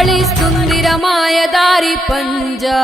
నిన్ను కబళిస్తుంది రమాయదారి పంజా.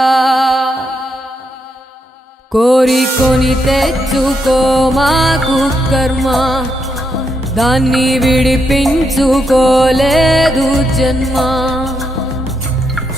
కోరికొని తెచ్చుకో మాకు కర్మ దాన్ని విడిపించుకోలేదు జన్మ.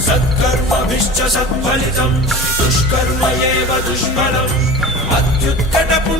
సత్కర్మభిశ్చ సత్ఫలితం దుష్కర్మ ఏవ దుష్ఫలం అత్యుత్కటపు